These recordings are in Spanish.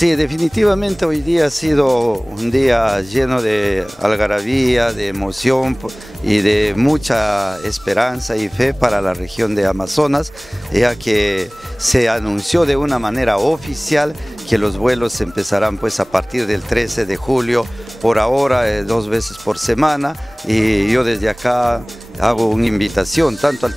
Sí, definitivamente hoy día ha sido un día lleno de algarabía, de emoción y de mucha esperanza y fe para la región de Amazonas, ya que se anunció de una manera oficial que los vuelos empezarán pues a partir del 13 de julio, por ahora eh, dos veces por semana. Y yo desde acá hago una invitación tanto al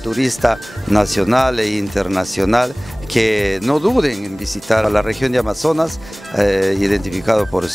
turista nacional e internacional que no duden en visitar a la región de Amazonas, eh, identificado por,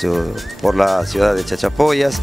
por la ciudad de Chachapoyas.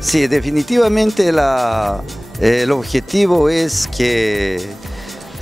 Sí, definitivamente el objetivo es que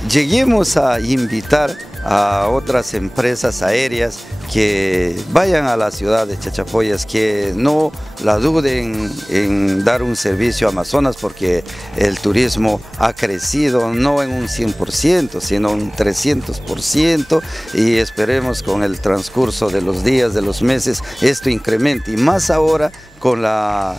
lleguemos a invitar a otras empresas aéreas que vayan a la ciudad de Chachapoyas, que no la duden en dar un servicio a Amazonas porque el turismo ha crecido no en un 100%, sino un 300% y esperemos con el transcurso de los días, de los meses, esto incremente y más ahora con, la,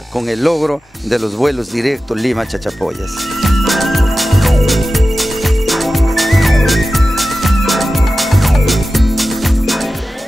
con el logro de los vuelos directos Lima-Chachapoyas.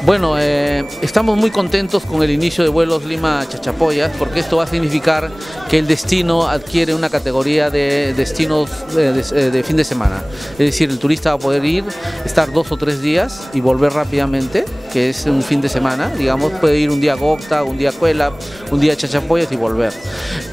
Bueno, eh, estamos muy contentos con el inicio de vuelos Lima-Chachapoyas porque esto va a significar que el destino adquiere una categoría de destinos eh, eh, de, fin de semana. Es decir, el turista va a poder ir, estar dos o tres días y volver rápidamente, que es un fin de semana. Digamos, puede ir un día a Gocta, un día a Cuela, un día a Chachapoyas y volver.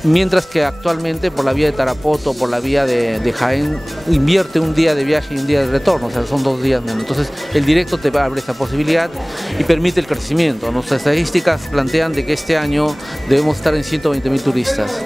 Mientras que actualmente por la vía de Tarapoto, por la vía de, Jaén, invierte un día de viaje y un día de retorno, o sea, son dos días menos. Entonces, el directo te abre esa posibilidad y permite el crecimiento. Nuestras estadísticas plantean de que este año debemos estar en 120 mil turistas.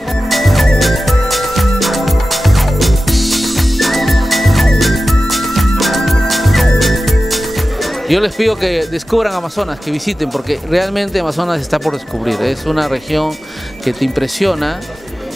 Yo les pido que descubran Amazonas, que visiten, porque realmente Amazonas está por descubrir. Es una región que te impresiona.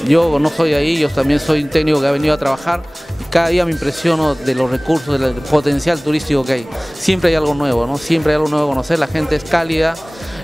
Yo no soy ahí, yo también soy un técnico que ha venido a trabajar cada día me impresiono de los recursos, del potencial turístico que hay. Siempre hay algo nuevo, ¿no? Siempre hay algo nuevo a conocer, la gente es cálida,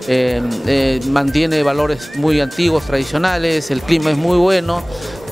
eh, eh, mantiene valores muy antiguos, tradicionales, el clima es muy bueno,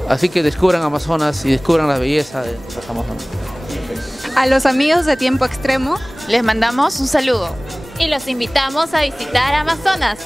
así que descubran Amazonas y descubran la belleza de los Amazonas. A los amigos de Tiempo Extremo les mandamos un saludo y los invitamos a visitar Amazonas.